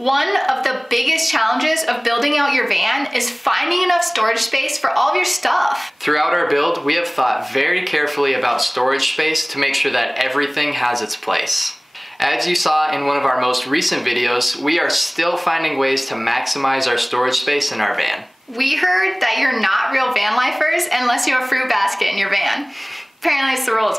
One of the biggest challenges of building out your van is finding enough storage space for all of your stuff. Throughout our build, we have thought very carefully about storage space to make sure that everything has its place. As you saw in one of our most recent videos, we are still finding ways to maximize our storage space in our van. We heard that you're not real van lifers unless you have a fruit basket in your van. Apparently it's the rules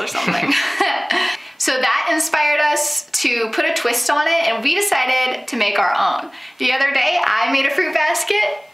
or something. so that inspired us to put a twist on it and we decided to make our own. The other day I made a fruit basket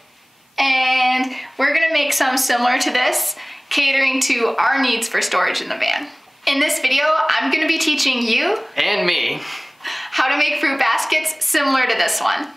and we're gonna make some similar to this, catering to our needs for storage in the van. In this video, I'm gonna be teaching you and me how to make fruit baskets similar to this one.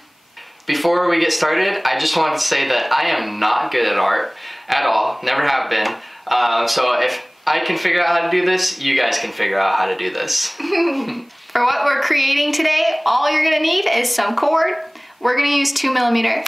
Before we get started, I just wanted to say that I am not good at art at all, never have been. Um, so if I can figure out how to do this, you guys can figure out how to do this. For what we're creating today, all you're gonna need is some cord. We're gonna use two millimeter,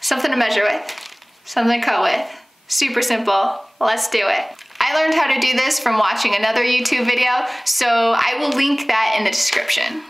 something to measure with, something to cut with. Super simple, let's do it. I learned how to do this from watching another YouTube video, so I will link that in the description.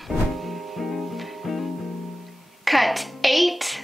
Cut eight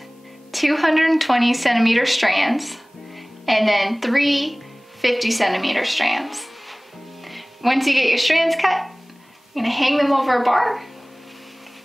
220 centimeter strands and then three 50 centimeter strands. Once you get your strands cut, you're gonna hang them over a bar.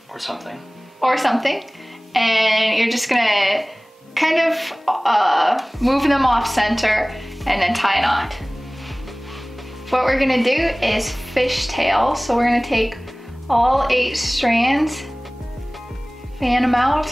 Or something. Or something. And you're just gonna kind of uh, move them off center and then tie a knot. What we're gonna do is fishtail. So we're gonna take all eight strands fan them out,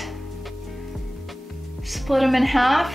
split them in half,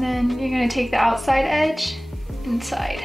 then you're gonna take the outside edge, inside.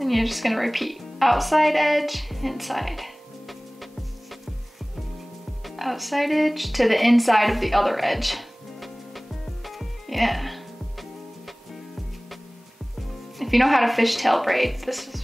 And you're just gonna repeat outside edge, inside. Outside edge to the inside of the other edge. Yeah. If you know how to fishtail braid, this is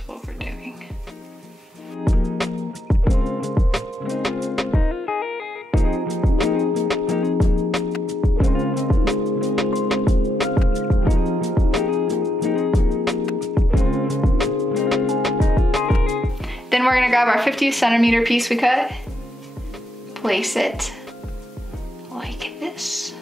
grab our 50 centimeter piece we cut, place it like this,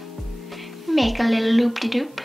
make a little loop-de-doop,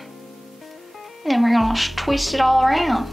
and then we're gonna twist it all around.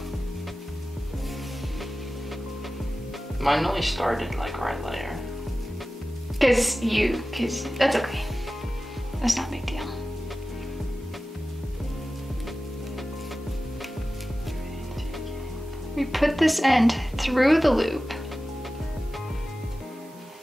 Mine only started like right there. Cause you, cause that's okay. That's not a big deal. We put this end through the loop.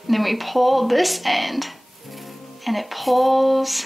And then we pull this end and it pulls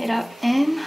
it up in.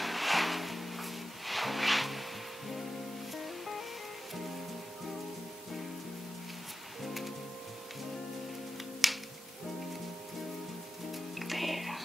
There.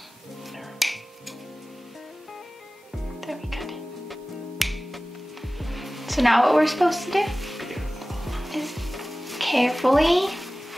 There we got it. So now what we're supposed to do is carefully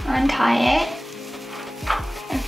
untie it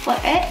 flip it.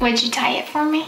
Would you tie it for me?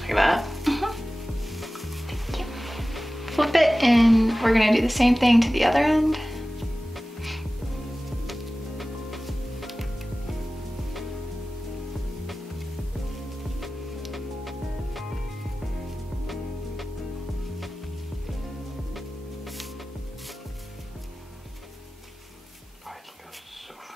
Like that? Mm-hmm. Thank you. Flip it and we're gonna do the same thing to the other end.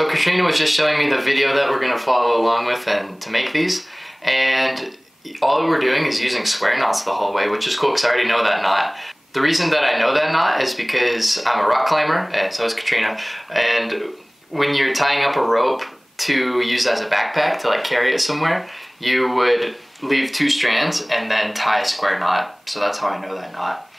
So Katrina was just showing me the video that we're gonna follow along with and to make these. And all we're doing is using square knots the whole way, which is cool because I already know that knot. The reason that I know that knot is because I'm a rock climber and so is Katrina. And when you're tying up a rope to use as a backpack to like carry it somewhere, you would leave two strands and then tie a square knot. So that's how I know that knot.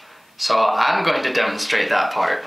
So I'm going to demonstrate that part.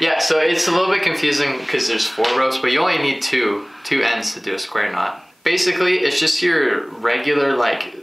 Yeah, so it's a little bit confusing because there's four ropes, but you only need two, two ends to do a square knot. Basically, it's just your regular, like,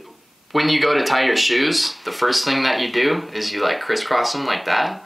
when you go to tie your shoes, the first thing that you do is you like crisscross them like that.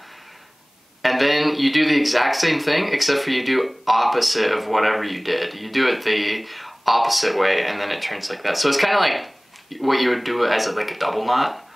And then you do the exact same thing, except for you do opposite of whatever you did. You do it the opposite way, and then it turns like that. So it's kind of like what you would do as a, like a double knot.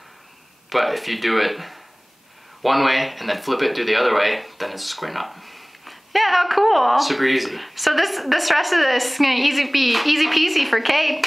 But if you do it one way and then flip it, do the other way, then it's a square knot. Yeah, how cool. Super easy. So this this rest of this is gonna easy be easy peasy for Kayde.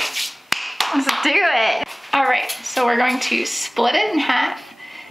Let's do it. All right, so we're going to split it in half.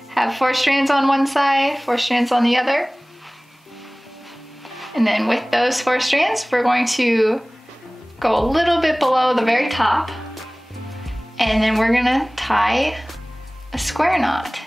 Have four strands on one side, four strands on the other. And then with those four strands, we're going to go a little bit below the very top. And then we're gonna tie a square knot.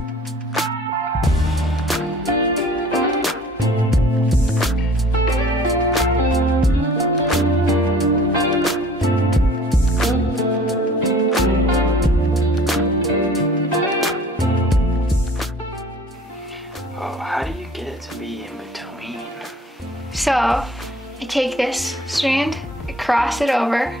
So I take this strand, I cross it over,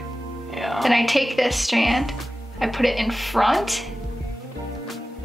Yeah. then I take this strand, I put it in front,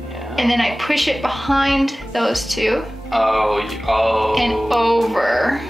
yeah. and then I push it behind those two oh, you, oh. and over.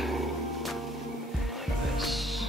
Like this.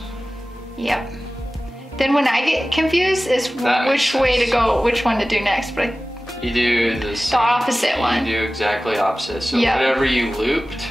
Yep. Then when I get confused is That which way to go, which one to do next. But I, You do the same- opposite one. You do exactly opposite. So Yeah. whatever you looped,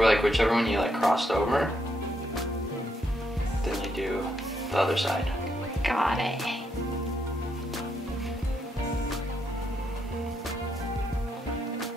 or like whichever one you like crossed over, then you do the other side. got it.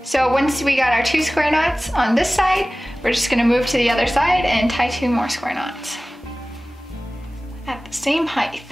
So once we got our two square knots on this side, we're just gonna move to the other side and tie two more square knots at the same height.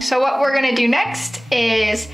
So what we're gonna do next is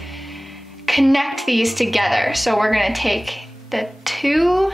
connect these together. So we're gonna take the two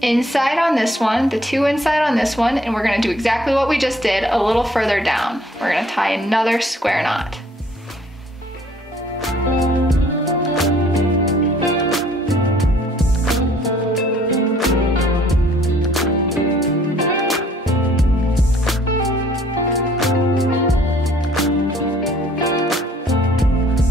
inside on this one, the two inside on this one, and we're gonna do exactly what we just did a little further down. We're gonna tie another square knot.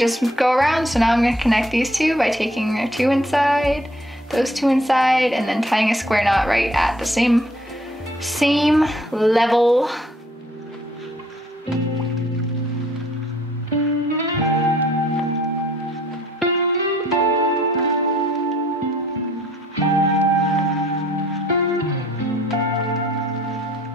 Just go around. So now I'm gonna connect these two by taking two inside, those two inside, and then tying a square knot right at the same, same level.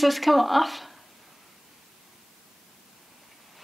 Does this come off?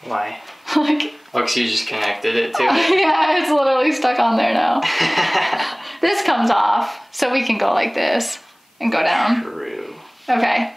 Why? like, Oh, 'cause you just connected it to it. yeah, it's literally stuck on there now. this comes off, so we can go like this and go down. True. Okay.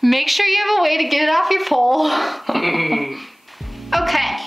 Make sure you have a way to get it off your pole. okay.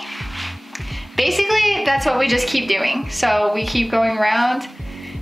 Basically, that's what we just keep doing. So we keep going around.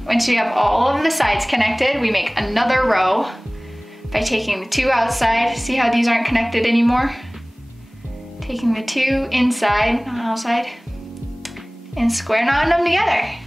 Once you have all of the sides connected, we make another row by taking the two outside. See how these aren't connected anymore? Taking the two inside, not outside, and square knotting them together.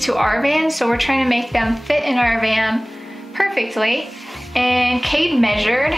To our van, so we're trying to make them fit in our van perfectly. And Kayde measured.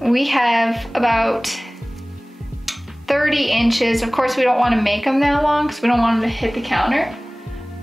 We have about 30 inches. Of course, we don't want to make them that long because we don't want them to hit the counter,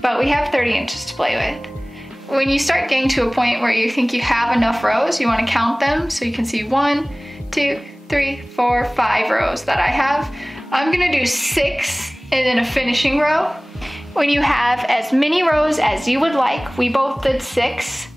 but we have 30 inches to play with. When you start getting to a point where you think you have enough rows, you want to count them so you can see one, two, three, four, five rows that I have. I'm gonna do six and then a finishing row. When you have as many rows as you would like, we both did six,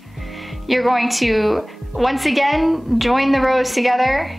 you're going to, once again, join the rows together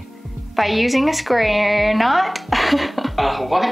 by using a square knot. Uh, what?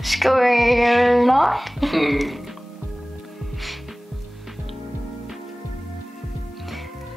square knot.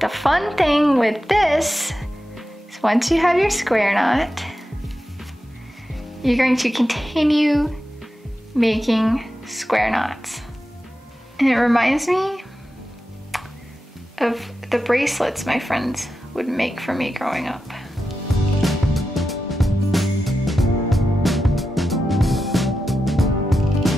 the fun thing with this is once you have your square knot, you're going to continue making square knots. And it reminds me of the bracelets my friends would make for me growing up.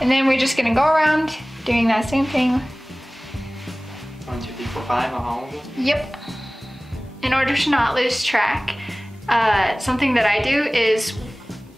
And then we're just gonna go around doing that same thing. One, two, three, four, five? Yep. In order to not lose track, uh, something that I do is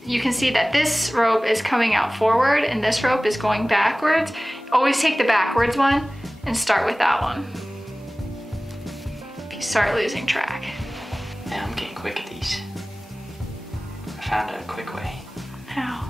you can see that this rope is coming out forward and this rope is going backwards. Always take the backwards one and start with that one. If you start losing track. Yeah, I'm getting quick at these. I found a quick way. How?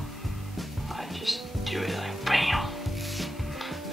I just do it like bam.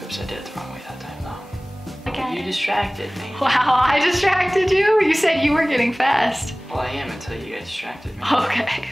Oops, I did it the wrong way that time though. Okay. You distracted me. Wow, I distracted you? You said you were getting fast. Well, I am until you guys distracted me. Okay.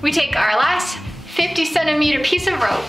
We take our last 50 centimeter piece of rope,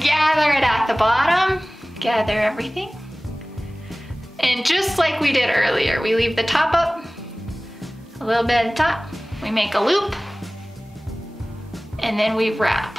gather it at the bottom, gather everything. And just like we did earlier, we leave the top up, a little bit at the top, we make a loop, and then we wrap.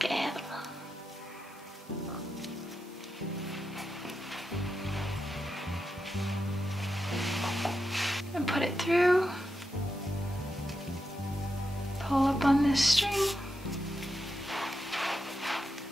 Gather. Put it through. Pull up on this string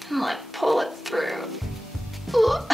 and let pull it through. Ugh.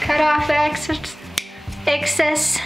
Cut off excess, excess.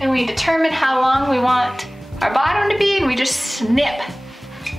And we determine how long we want our bottom to be and we just snip.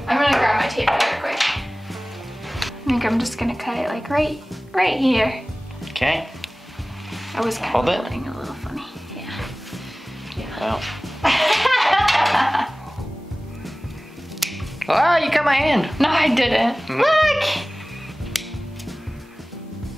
I'm gonna grab my tape really quick. I think I'm just gonna cut it like right, right here. Okay. I was kind Hold of it. a little funny. Yeah. Yeah. Well. ah, you cut my hand. No, I didn't. Mm. Look!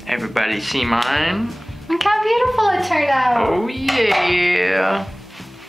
Everybody see mine? Look how beautiful it turned out. Oh yeah.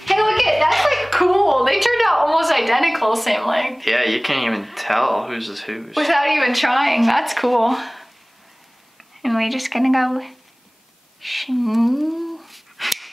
Hey, look at that's like cool. They turned out almost identical, same length, Yeah, you can't even tell whose is whose. without even trying. That's cool. And we're just gonna go snip.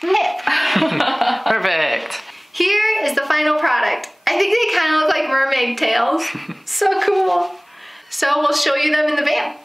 Perfect. Here is the final product. I think they kind of look like mermaid tails. so cool. So we'll show you them in the van.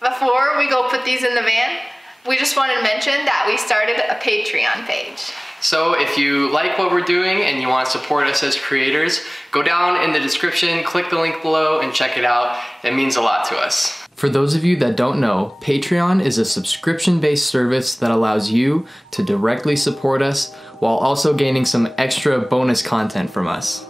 Before we go put these in the van, we just wanted to mention that we started a Patreon page. So if you like what we're doing and you want to support us as creators, go down in the description, click the link below and check it out. It means a lot to us. For those of you that don't know, Patreon is a subscription-based service that allows you to directly support us while also gaining some extra bonus content from us.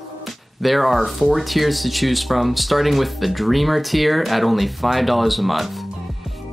There are four tiers to choose from, starting with the Dreamer tier at only $5 a month.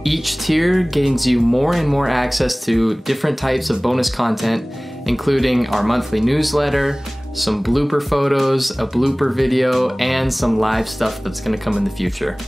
Each tier gains you more and more access to different types of bonus content, including our monthly newsletter, some blooper photos, a blooper video, and some live stuff that's gonna come in the future.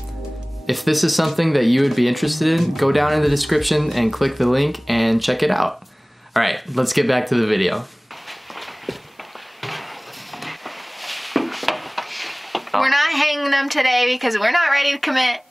If this is something that you would be interested in, go down in the description and click the link and check it out. All right, let's get back to the video. We're not hanging them today because we're not ready to commit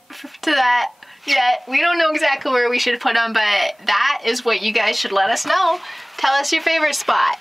to that yet. We don't know exactly where we should put them, but that is what you guys should let us know. Tell us your favorite spot.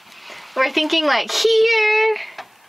We're thinking like here.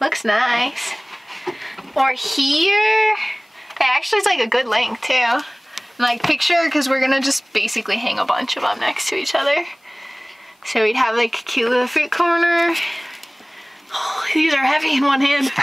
Looks nice. Or here. It actually is like a good length too. Like picture, because we're gonna just basically hang a bunch of them next to each other. So we'd have like a cute little fruit corner. Oh, these are heavy in one hand.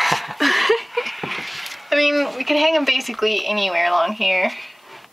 I mean, we could hang them basically anywhere along here.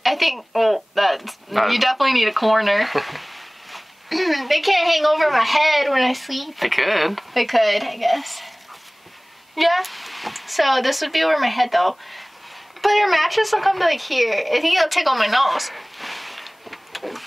I think, well, that's, Uh, you definitely need a corner. they can't hang over my head when I sleep. They could. They could, I guess. Yeah. So this would be over my head though. But your mattress will come to like here. I think it'll tickle my nose.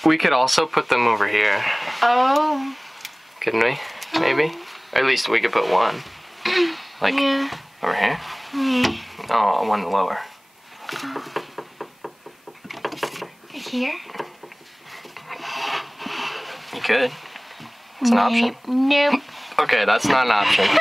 We could also put them over here, Oh. couldn't we? Maybe. Or at least we could put one. Like Yeah. over here. Yeah. Oh, one lower. Here? You could. It's an option. Nope. Okay, that's not an option.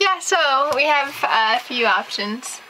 Yeah, so we have a few options.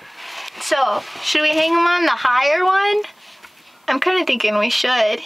So, should we hang them on the higher one? I'm kind of thinking we should.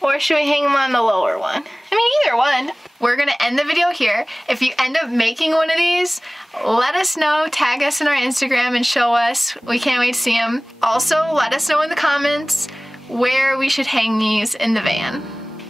Or should we hang them on the lower one? I mean, either one. We're gonna end the video here. If you end up making one of these, let us know, tag us in our Instagram and show us. We can't wait to see them. Also, let us know in the comments where we should hang these in the van.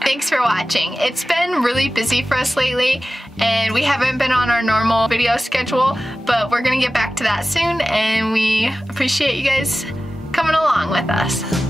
Thanks for watching. It's been really busy for us lately and we haven't been on our normal video schedule, but we're gonna get back to that soon and we appreciate you guys coming along with us.